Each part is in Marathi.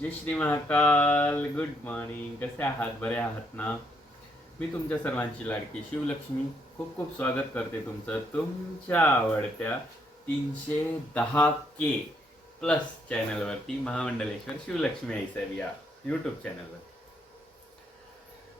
जय श्री महाकाल. गुड मॉर्निंग कसे आहात? बरे आहात ना? मी तुमच्या सर्वांची लाडकी शिवलक्ष्मी. खूप खूप स्वागत करते तुमचं तुमच्या आवडत्या तीनशे दहा के प्लस चॅनलवरती महामंडलेश्वर शिवलक्ष्मी आई या यूट्यूब चॅनलवर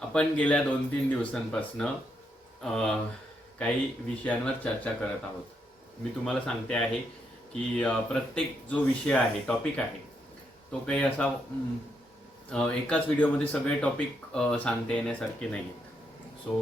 आपण गेल्या दोन तीन दिवसांपासनं काही विषयांवर चर्चा करत आहोत. मी तुम्हाला सांगते आहे की प्रत्येक जो विषय आहे टॉपिक आहे तो काही असा एकाच व्हिडिओमध्ये सगळे टॉपिक सांगता येण्यासारखे नाही आहेत सो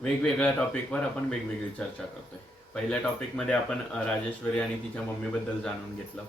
वेगवेगळ्या टॉपिकवर आपण वेगवेगळी चर्चा करतोय. पहिल्या टॉपिकमध्ये आपण राजेश्वरी आणि तिच्या मम्मीबद्दल जाणून घेतलं.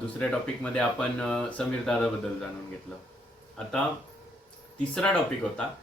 दुसऱ्या टॉपिकमध्ये आपण समीर दादाबद्दल जाणून घेतलं. आता तिसरा टॉपिक होता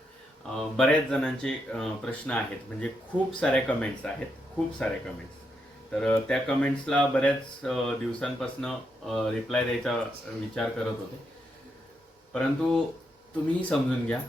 बऱ्याच जणांचे प्रश्न आहेत. म्हणजे खूप साऱ्या कमेंट्स आहेत. खूप साऱ्या कमेंट्स तर त्या कमेंट्सला बऱ्याच दिवसांपासून रिप्लाय द्यायचा विचार करत होते. परंतु तुम्हीही समजून घ्या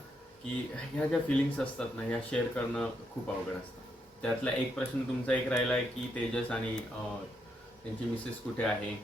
की ह्या ज्या फिलिंग्स असतात ना ह्या शेअर करणं खूप अवघड असतं. त्यातला एक प्रश्न तुमचा एक राहिला आहे की तेजस आणि त्यांची मिसेस कुठे आहे?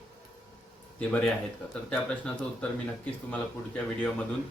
ते बरे आहेत का? तर त्या प्रश्नाचं उत्तर मी नक्कीच तुम्हाला पुढच्या व्हिडिओमधून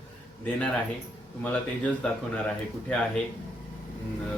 देणार आहे. तुम्हाला तेजस दाखवणार आहे कुठे आहे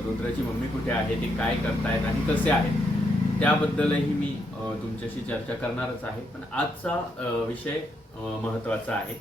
रुद्राची मम्मी कुठे आहे ते काय करतायत आणि कसे आहेत. त्याबद्दलही मी तुमच्याशी चर्चा करणारच आहे. पण आजचा विषय महत्त्वाचा आहे.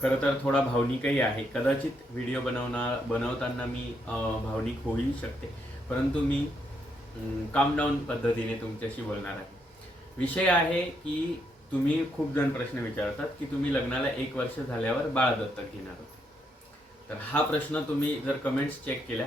खरं तर थोडा भावनिकही आहे. कदाचित व्हिडिओ बनवणार बनवताना मी भावनिक होईल शकते. परंतु मी काम डाऊन पद्धतीने तुमच्याशी बोलणार आहे. विषय आहे की तुम्ही खूप जण प्रश्न विचारतात की तुम्ही लग्नाला एक वर्ष झाल्यावर बाळ दत्तक घेणार होते. तर हा प्रश्न तुम्ही जर कमेंट्स चेक केल्या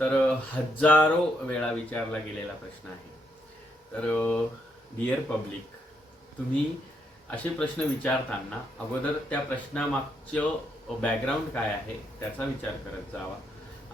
तर हजारो वेळा विचारला गेलेला प्रश्न आहे. तर डिअर पब्लिक तुम्ही असे प्रश्न विचारताना अगोदर त्या प्रश्नामागचं बॅकग्राऊंड काय आहे त्याचा विचार करत जावा.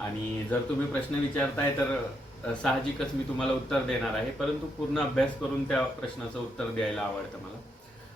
आणि जर तुम्ही प्रश्न विचारताय तर साहजिकच मी तुम्हाला उत्तर देणार आहे. परंतु पूर्ण अभ्यास करून त्या प्रश्नाचं उत्तर द्यायला आवडतं मला.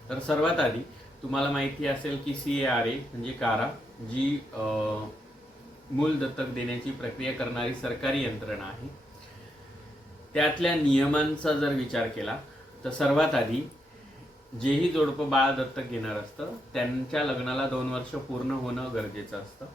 तर सर्वात आधी तुम्हाला माहिती असेल की सी ए आर ए म्हणजे कारा जी मूल दत्तक देण्याची प्रक्रिया करणारी सरकारी यंत्रणा आहे. त्यातल्या नियमांचा जर विचार केला तर सर्वात आधी जेही जोडपं बाळ दत्तक घेणार असतं त्यांच्या लग्नाला दोन वर्ष पूर्ण होणं गरजेचं असतं.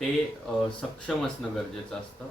ते सक्षम असणं गरजेचं असतं.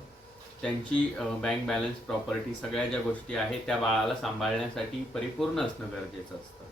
त्यांची बँक बॅलन्स प्रॉपर्टी सगळ्या ज्या गोष्टी आहेत त्या बाळाला सांभाळण्यासाठी परिपूर्ण असणं गरजेचं असतं.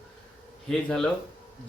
हे झालं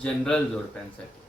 जनरल जोडप्यांसाठी.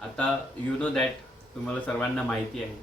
आता यु नो दॅट तुम्हाला सर्वांना माहिती आहे.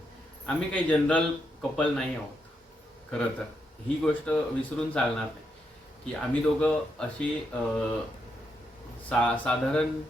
आम्ही काही जनरल कपल नाही आहोत खरं तर. ही गोष्ट विसरून चालणार नाही. की आम्ही दोघं अशी सा साधारण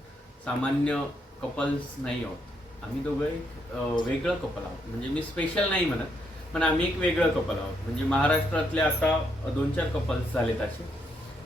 सामान्य कपल्स नाही आहोत. आम्ही दोघं एक वेगळं कपल आहोत. म्हणजे मी स्पेशल नाही म्हणत पण आम्ही एक वेगळं कपल आहोत. म्हणजे महाराष्ट्रातले आता दोन चार कपल्स झालेत असे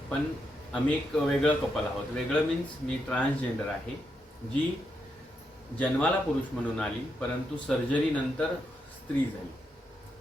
पण आम्ही एक वेगळं कपल आहोत. वेगळं मीन्स मी ट्रान्सजेंडर आहे जी जन्माला पुरुष म्हणून आली परंतु सर्जरीनंतर स्त्री झाली.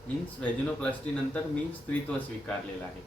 मीन्स व्हॅजिनोप्लास्टी नंतर मी स्त्रीत्व स्वीकारलेलं आहे.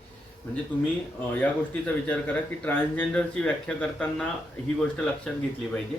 म्हणजे तुम्ही या गोष्टीचा विचार करा की ट्रान्सजेंडरची व्याख्या करताना ही गोष्ट लक्षात घेतली पाहिजे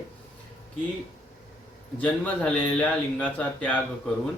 की जन्म झालेल्या लिंगाचा त्याग करून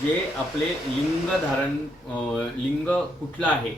जे आपले लिंग धारण लिंग कुठलं आहे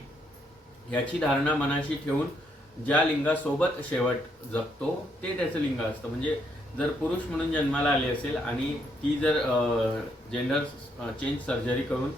याची धारणा मनाशी ठेवून ज्या लिंगासोबत शेवट जगतो ते त्याचं लिंग असतं. म्हणजे जर पुरुष म्हणून जन्माला आली असेल आणि ती जर जेंडर चेंज सर्जरी करून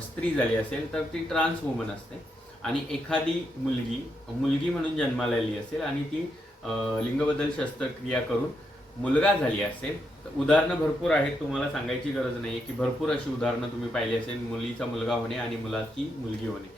स्त्री झाली असेल तर ती ट्रान्स वुमन असते. आणि एखादी मुलगी मुलगी म्हणून जन्माला आली असेल आणि ती लिंगबद्दल लिंगबदल शस्त्रक्रिया करून मुलगा झाली असेल तर उदाहरणं भरपूर आहेत. तुम्हाला सांगायची गरज नाही की भरपूर अशी उदाहरणं तुम्ही पाहिली असेल. मुलीचा मुलगा होणे आणि मुलाची मुलगी होणे.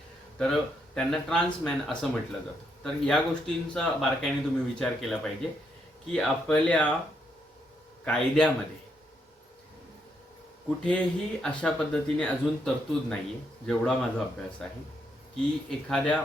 तर त्यांना ट्रान्समॅन असं म्हटलं जातं. तर या गोष्टींचा बारकाईने तुम्ही विचार केला पाहिजे की आपल्या कायद्यामध्ये. कुठेही अशा पद्धतीने अजून तरतूद नाही आहे जेवढा माझा अभ्यास आहे की एखाद्या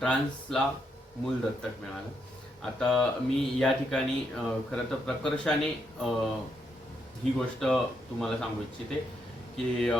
ट्रान्सला मूल दत्तक मिळालं. आता मी या ठिकाणी खरं तर प्रकर्षाने ही गोष्ट तुम्हाला सांगू इच्छिते की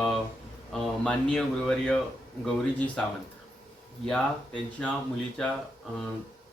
माननीय गुरुवर्य गौरीजी सावंत या त्यांच्या मुलीच्या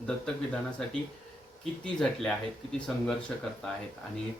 दत्तक विधानासाठी किती झटल्या आहेत किती संघर्ष करत आहेत आणि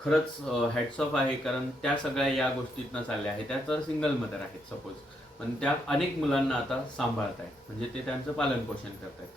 खरंच हॅट्स ऑफ आहे कारण त्या सगळ्या या गोष्टीतनं चालल्या आहेत. त्या तर सिंगल मदर आहेत सपोज पण त्या अनेक मुलांना आता सांभाळत आहेत. म्हणजे ते त्यांचं पालन पोषण करत आहेत.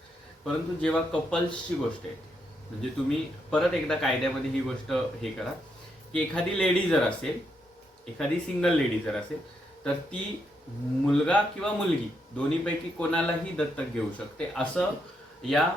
परंतु जेव्हा कपल्सची गोष्ट आहे म्हणजे तुम्ही परत एकदा कायद्यामध्ये ही गोष्ट हे करा की एखादी लेडी जर असेल एखादी सिंगल लेडी जर असेल तर ती मुलगा किंवा मुलगी दोन्हीपैकी कोणालाही दत्तक घेऊ शकते. असं या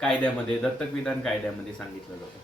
कायद्यामध्ये दत्तक विधान कायद्यामध्ये सांगितलं जातं.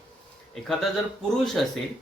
एखादा जर पुरुष असेल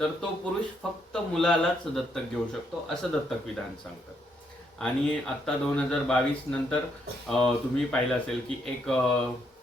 तर तो पुरुष फक्त मुलालाच दत्तक घेऊ शकतो असं दत्तक विधान सांगतं आणि आता दोन हजार बावीस नंतर तुम्ही पाहिलं असेल की एक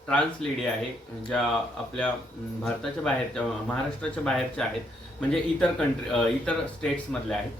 ट्रान्स लेडी आहे ज्या आपल्या भारताच्या बाहेरच्या महाराष्ट्राच्या बाहेरच्या आहेत म्हणजे इतर कंट्री इतर स्टेट्समधल्या आहेत.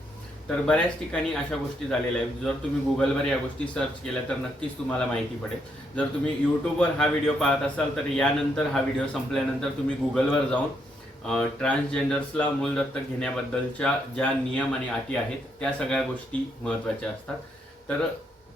तर बऱ्याच ठिकाणी अशा गोष्टी झालेल्या आहेत. जर तुम्ही गुगलवर या गोष्टी सर्च केल्या तर नक्कीच तुम्हाला माहिती पडेल. जर तुम्ही यूट्यूबवर हा व्हिडिओ पाहत असाल तर यानंतर हा व्हिडिओ संपल्यानंतर तुम्ही गुगलवर जाऊन ट्रान्सजेंडर्सला मूल दत्तक घेण्याबद्दलच्या ज्या नियम आणि अटी आहेत त्या सगळ्या गोष्टी महत्त्वाच्या असतात. तर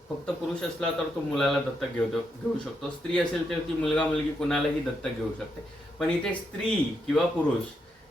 फक्त पुरुष असला तर तो मुलाला दत्तक घेऊ घेऊ शकतो. स्त्री असेल तर ती मुलगा मुलगी कुणालाही दत्तक घेऊ शकते. पण इथे स्त्री किंवा पुरुष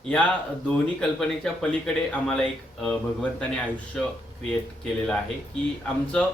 या दोन्ही कल्पनेच्या पलीकडे आम्हाला एक भगवंताने आयुष्य क्रिएट केलेलं आहे की आमचं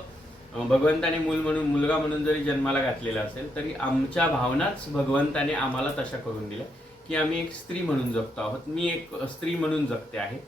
भगवंताने मूल म्हणून मुलगा म्हणून जरी जन्माला घातलेला असेल तरी आमच्या भावनाच भगवंताने आम्हाला तशा करून दिल्या की आम्ही एक स्त्री म्हणून जगतो आहोत. मी एक स्त्री म्हणून जगते आहे.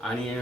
आणि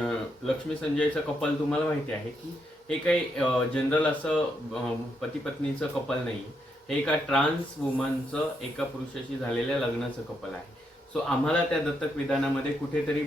लक्ष्मी संजयचं कपल तुम्हाला माहिती आहे की हे काही जनरल असं पती पत्नीचं कपल नाही हे एका ट्रान्स वुमनचं एका पुरुषाशी झालेल्या लग्नाचं कपल आहे. सो आम्हाला त्या दत्तक विधानामध्ये कुठेतरी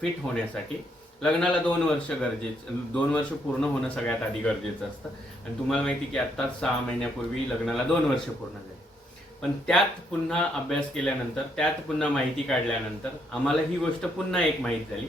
फिट होण्यासाठी लग्नाला दोन वर्ष गरजेचं दोन वर्ष पूर्ण होणं सगळ्यात आधी गरजेचं असतं. आणि तुम्हाला माहिती की आत्ताच सहा महिन्यापूर्वी लग्नाला दोन वर्ष पूर्ण झाले. पण त्यात पुन्हा अभ्यास केल्यानंतर त्यात पुन्हा माहिती काढल्यानंतर आम्हाला ही गोष्ट पुन्हा एक माहीत झाली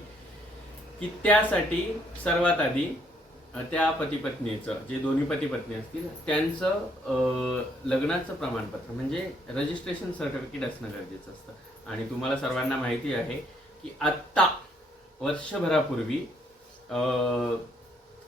की त्यासाठी सर्वात आधी त्या पती पत्नीचं जे दोन्ही पती पत्नी असतील त्यांचं लग्नाचं प्रमाणपत्र म्हणजे रजिस्ट्रेशन सर्टिफिकेट असणं गरजेचं असतं. आणि तुम्हाला सर्वांना माहिती आहे की आत्ता वर्षभरापूर्वी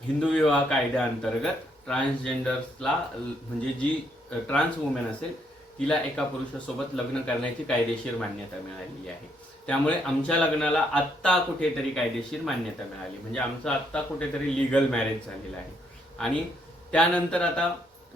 हिंदू विवाह कायद्याअंतर्गत ट्रान्सजेंडर्सला म्हणजे जी ट्रान्स वुमेन असेल तिला एका पुरुषासोबत लग्न करण्याची कायदेशीर मान्यता मिळालेली आहे. त्यामुळे आमच्या लग्नाला आत्ता कुठेतरी कायदेशीर मान्यता मिळाली. म्हणजे आमचं आत्ता कुठेतरी लिगल मॅरेज झालेलं आहे. आणि त्यानंतर आता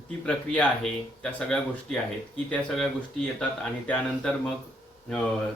ती प्रक्रिया आहे त्या सगळ्या गोष्टी आहेत की त्या सगळ्या गोष्टी येतात आणि त्यानंतर मग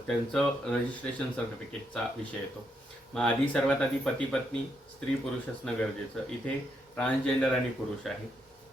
त्यांचं रजिस्ट्रेशन सर्टिफिकेटचा विषय येतो. मग आधी सर्वात आधी पती पत्नी स्त्री पुरुष असणं गरजेचं. इथे ट्रान्सजेंडर आणि पुरुष आहे.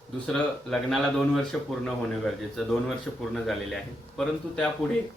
दुसरं लग्नाला दोन वर्ष पूर्ण होणं गरजेचं. दोन वर्ष पूर्ण झालेले आहेत. परंतु त्यापुढे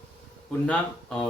पुन्हा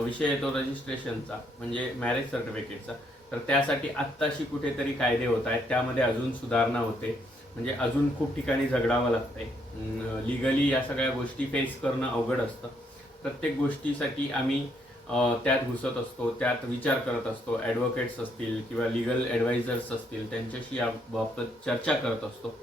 विषय येतो रजिस्ट्रेशनचा म्हणजे मॅरेज सर्टिफिकेटचा तर त्यासाठी आत्ताशी कुठेतरी कायदे होत आहेत. त्यामध्ये अजून सुधारणा होते. म्हणजे अजून खूप ठिकाणी झगडावं लागतंय. लिगली या सगळ्या गोष्टी फेस करणं अवघड असतं. प्रत्येक गोष्टीसाठी आम्ही त्यात घुसत असतो त्यात विचार करत असतो. ॲडव्होकेट्स असतील किंवा लिगल ॲडवायझर्स असतील त्यांच्याशी याबाबत चर्चा करत असतो.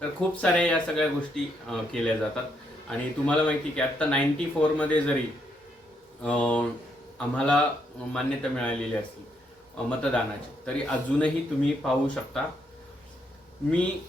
तर खूप साऱ्या या सगळ्या गोष्टी केल्या जातात. आणि तुम्हाला माहिती की आत्ता नाईन्टी फोरमध्ये जरी आम्हाला मान्यता मिळालेली असली मतदानाची. तरी अजूनही तुम्ही पाहू शकता. मी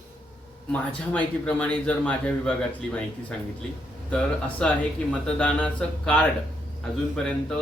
माझ्या माहितीप्रमाणे जर माझ्या विभागातली माहिती सांगितली तर असं आहे की मतदानाचं कार्ड अजूनपर्यंत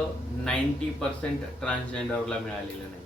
नाईन्टी पर्सेंट ट्रान्सजेंडरला मिळालेलं नाही.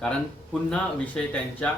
कारण पुन्हा विषय त्यांच्या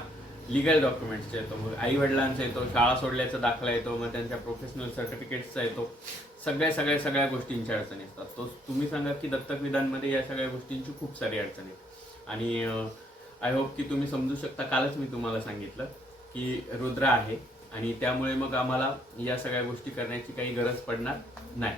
लिगल डॉक्युमेंट्सचा येतो. मग आई वडिलांचा येतो शाळा सोडल्याचा दाखला येतो मग त्यांच्या प्रोफेशनल सर्टिफिकेट्सचा येतो. सगळ्या सगळ्या सगळ्या गोष्टींच्या अडचणी असतात. तो तुम्ही सांगा की दत्तक विधानमध्ये या सगळ्या गोष्टींची खूप सारी अडचणी आहेत. आणि आय होप की तुम्ही समजू शकता कालच मी तुम्हाला सांगितलं की रुद्र आहे आणि त्यामुळे मग आम्हाला या सगळ्या गोष्टी करण्याची काही गरज पडणार नाही.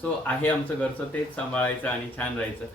सो आहे आमचं घरचं तेच सांभाळायचं आणि छान राहायचं.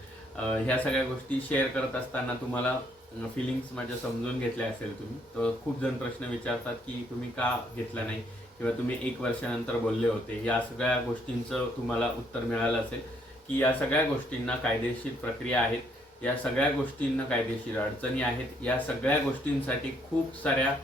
ह्या सगळ्या गोष्टी शेअर करत असताना तुम्हाला फिलिंग्स माझ्या समजून घेतल्या असेल तुम्ही. तर खूप जण प्रश्न विचारतात की तुम्ही का घेतला नाही? किंवा तुम्ही एक वर्षानंतर बोलले होते या सगळ्या गोष्टींचं तुम्हाला उत्तर मिळालं असेल की या सगळ्या गोष्टींना कायदेशीर प्रक्रिया आहेत या सगळ्या गोष्टींना कायदेशीर अडचणी आहेत या सगळ्या गोष्टींसाठी खूप साऱ्या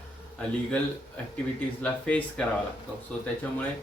लिगल ॲक्टिव्हिटीजला फेस करावा लागतो. सो त्याच्यामुळे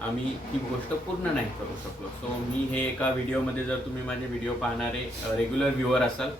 आम्ही ती गोष्ट पूर्ण नाही करू शकलो. सो मी हे एका व्हिडिओमध्ये जर तुम्ही माझे व्हिडिओ पाहणारे रेग्युलर व्ह्युअर असाल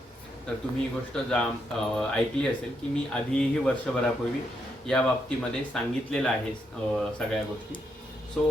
तर तुम्ही ही गोष्ट जा ऐकली असेल की मी आधीही वर्षभरापूर्वी या बाबतीमध्ये सांगितलेलं आहे सगळ्या गोष्टी. सो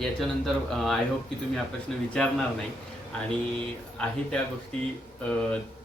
याच्यानंतर आय होप की तुम्ही हा प्रश्न विचारणार नाही. आणि आहे त्या गोष्टी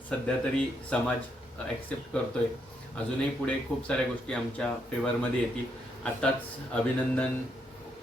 सध्या तरी समाज ॲक्सेप्ट करतोय. अजूनही पुढे खूप साऱ्या गोष्टी आमच्या फेवरमध्ये येतील. आत्ताच अभिनंदन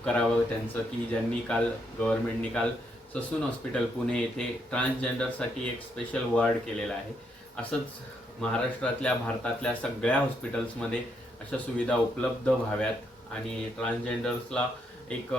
करावं त्यांचं की ज्यांनी काल गव्हर्नमेंटने काल ससून हॉस्पिटल पुणे येथे ट्रान्सजेंडरसाठी एक स्पेशल वॉर्ड केलेला आहे. असंच महाराष्ट्रातल्या भारतातल्या सगळ्या हॉस्पिटल्समध्ये अशा सुविधा उपलब्ध व्हाव्यात. आणि ट्रान्सजेंडर्सला एक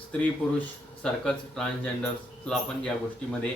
स्त्री पुरुष सारखंच ट्रान्सजेंडर्सला पण या गोष्टीमध्ये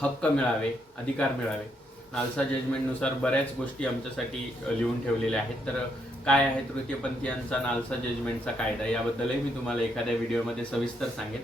हक्क मिळावे अधिकार मिळावे. नालसा जजमेंटनुसार बऱ्याच गोष्टी आमच्यासाठी लिहून ठेवलेल्या आहेत. तर काय आहे तृतीयपंथीयांचा नालसा जजमेंटचा कायदा? याबद्दलही मी तुम्हाला एखाद्या व्हिडिओमध्ये सविस्तर सांगेन.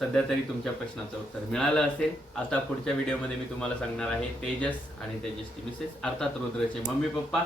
सध्या तरी तुमच्या प्रश्नाचं उत्तर मिळालं असेल. आता पुढच्या व्हिडिओमध्ये मी तुम्हाला सांगणार आहे तेजस आणि तेजसची मिसेस अर्थात रुद्रचे मम्मी पप्पा.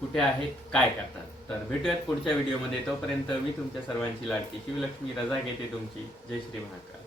कुठे आहेत काय करतात. तर भेटूयात पुढच्या व्हिडिओमध्ये तोपर्यंत मी तुमच्या सर्वांची लाडकी शिवलक्ष्मी. रजा घेते तुमची. जय श्री महाकाल.